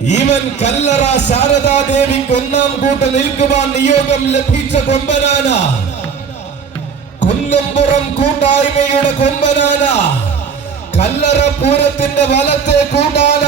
ഇവൻ കല്ലറ ശാരദാദേവിക്ക് ഒന്നാം കൂട്ട് നിൽക്കുവാൻ നിയോഗം ലഭിച്ച കൊമ്പനാന. കുന്നംപുറം കൂട്ടായ്മയുടെ കൊമ്പനാന. കല്ലറ പൂരത്തിന്റെ വലത്തെ കൂട്ടാന.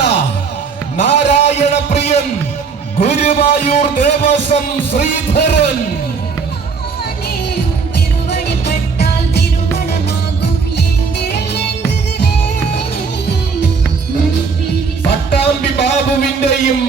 നാരായണ പ്രിയൻ ഗുരുവായൂർ ദേവസ്വം ശ്രീധരൻ.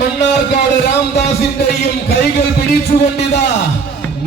മണ്ണാർക്കാട് രാംദാസിന്റെയും കൈകൾ പിടിച്ചുകൊണ്ടിതാ.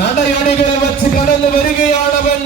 നടയണികൾ വെച്ച് കടന്നു വരികയാണവൻ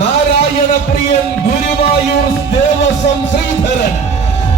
നാരായണ പ്രിയൻ ഗുരുവായൂർ ദേവസ്വം ശ്രീധരൻ.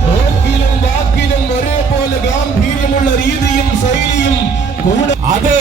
നോക്കിലും വാക്കിലും ഒരേപോലെ ഗാംഭീര്യമുള്ള രീതിയും ശൈലിയും കൂടെ അതെ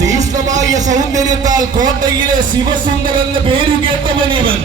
തീഷ്ണമായ സൗന്ദര്യത്താൽ കോട്ടയിലെ ശിവസുന്ദർ എന്ന് പേരു കേട്ടവൻ ഇവൻ.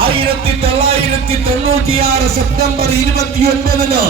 ആയിരത്തി തൊള്ളായിരത്തി തൊണ്ണൂറ്റിയാറ് സെപ്റ്റംബർ ഇരുപത്തിയൊൻപതിന്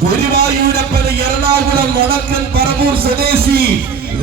ഗുരുവായൂരപ്പന് എറണാകുളം വടക്കൻ പറവൂർ സ്വദേശി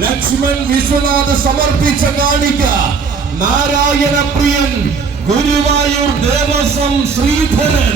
ലക്ഷ്മൺ വിശ്വനാഥ് സമർപ്പിച്ച കാണിക്ക നാരായണ പ്രിയൻ ഗുരുവായൂർ ദേവസ്വം ശ്രീധരൻ.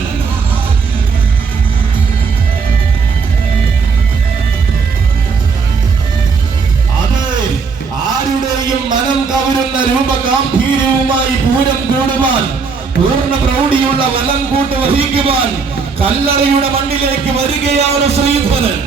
അത് ആരുടെയും മനം കവരുന്ന രൂപഗാംഭീര്യവുമായി പൂരം കൂടുവാൻ പൂർണ പ്രൗഢിയുള്ള വലം കൂട്ട് വഹിക്കുവാൻ കല്ലറയുടെ മണ്ണിലേക്ക് വരികയാണ് ശ്രീധരൻ.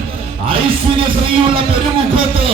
ഐശ്വര്യ ശ്രീയുള്ള പെരുമുഖത്ത്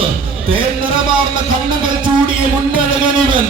തേൻ നിറമാർന്ന കണ്ണുകൾ ചൂടിയ മുന്നഴകനിവൻ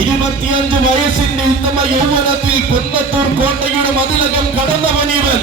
ഇരുപത്തിയഞ്ച് വയസ്സിന്റെ ഉത്തമ യൗവനത്തിൽ കുന്നത്തൂർ കോട്ടയുടെ മതിലകം കടന്നവനിവൻ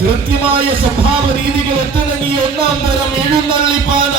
കൃത്യമായ സ്വഭാവ രീതികൾ എത്തിണങ്ങിയ ഒന്നാം തരം എഴുന്നള്ളിപ്പാന.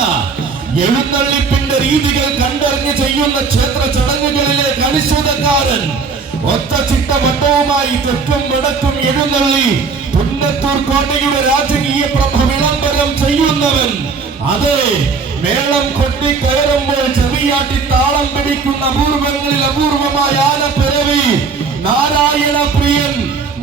എഴുന്നള്ളിപ്പിന്റെ രീതികൾ കണ്ടറിഞ്ഞ് ചെയ്യുന്ന ക്ഷേത്ര ചടങ്ങുകളിലെ കണിശതക്കാരൻ ഒത്ത ചിട്ട വട്ടവുമായി തെക്കും വടക്കും എഴുന്നള്ളി പുന്നത്തൂർ കോട്ടയുടെ രാജകീയ പ്രഭ വിളംബരം ചെയ്യുന്നവൻ. അതെ മേളം കൊട്ടി കയറുമ്പോൾ ചെവിയാട്ടി താളം പിടിക്കുന്ന അപൂർവങ്ങളിൽ അപൂർവമായ ആനപ്പിറവി നാരായണ പ്രിയൻ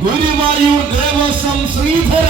ഗുരുവായൂർ ദേവസ്വം ശ്രീധര.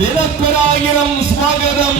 നിരക്കൊരായിരം സ്വാഗതം.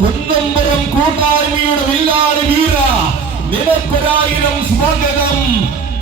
കുന്നമ്പരം കൂട്ടായ്മയുടെ വില്ലാട് വീര. നിരക്കൊരായിരം സ്വാഗതം.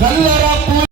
കല്ലറ